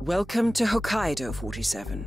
Welcome to Hokkaido 47.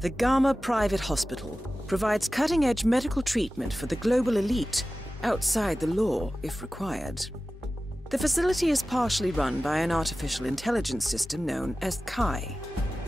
The GAMA Private Hospital provides cutting edge medical treatment for the global elite outside the law if required. The facility is partially run by an artificial intelligence system known as KAI.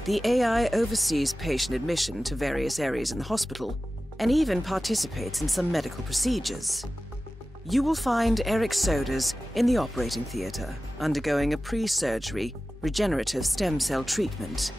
The AI oversees patient admission to various areas in the hospital and even participates in some medical procedures. You will find Erich Soders in the operating theatre, undergoing a pre surgery regenerative stem cell treatment.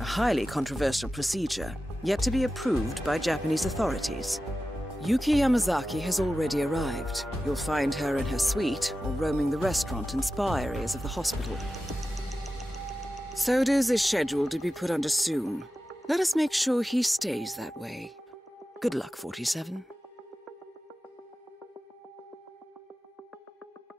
A highly controversial procedure, yet to be approved by Japanese authorities. Yuki Yamazaki has already arrived. You'll find her in her suite or roaming the restaurant and spa areas of the hospital. Soders is scheduled to be put under soon. Let us make sure he stays that way. Good luck, 47.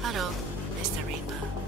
Hello, Mr. Reaper.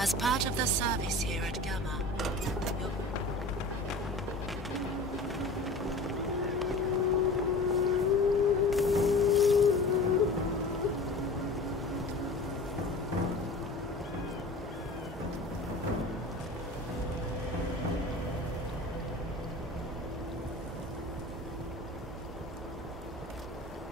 As part of the service here at GAMA,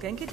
you-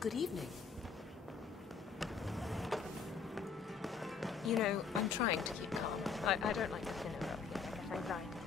Good evening. You know, I'm trying to keep calm. I, I don't like to thinner up here. I get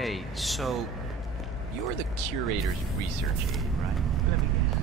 Hey, so you're the curator's research aide, right? Let me guess.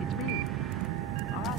It's me. Ah.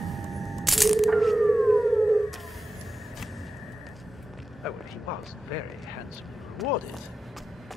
Oh, well, he was very handsomely rewarded.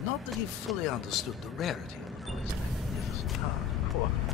Not that he fully understood the rarity of his magnificent art,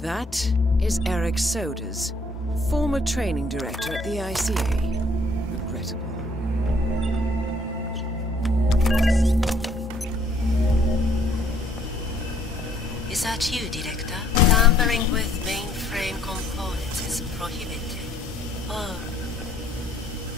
That is Erich Soders, former training director at the ICA. Regrettable. Is that you, Director? Tampering with mainframe components is prohibited. Oh.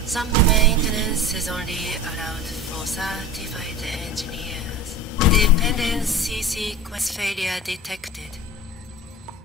Some maintenance is only allowed for certified engineers. Dependency sequence failure detected.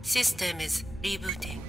System is rebooting.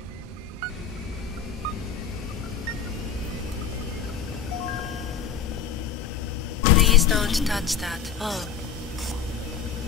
Please don't touch that. Oh.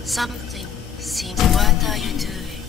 Something seems. What are you doing?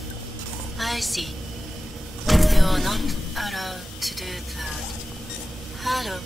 I see. You're not allowed to do that. Hello.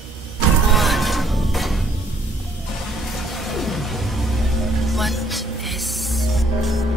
What is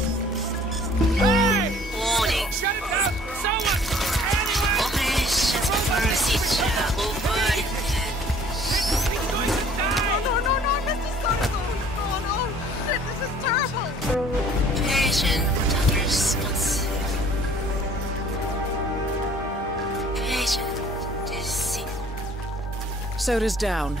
Soders down.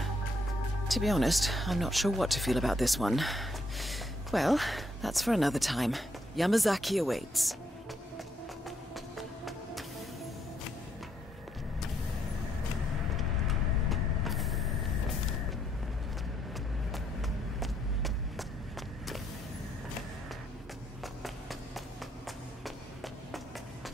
To be honest, I'm not sure what to feel about this one. Well, that's for another time. Yamazaki awaits.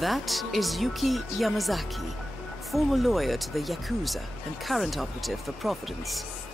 That is Yuki Yamazaki, former lawyer to the Yakuza and current operative for Providence.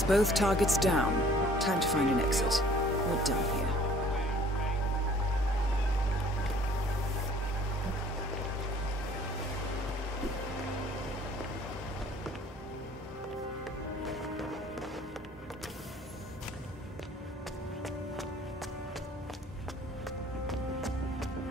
That's both targets down. Time to find an exit. We're done here.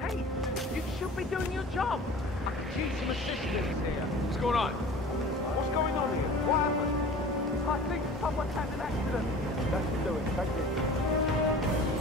Hey, you should be doing your job. I could use some assistance here. What's going on? What's going on here? What happened? I think someone had an accident. That should do it. Thank you.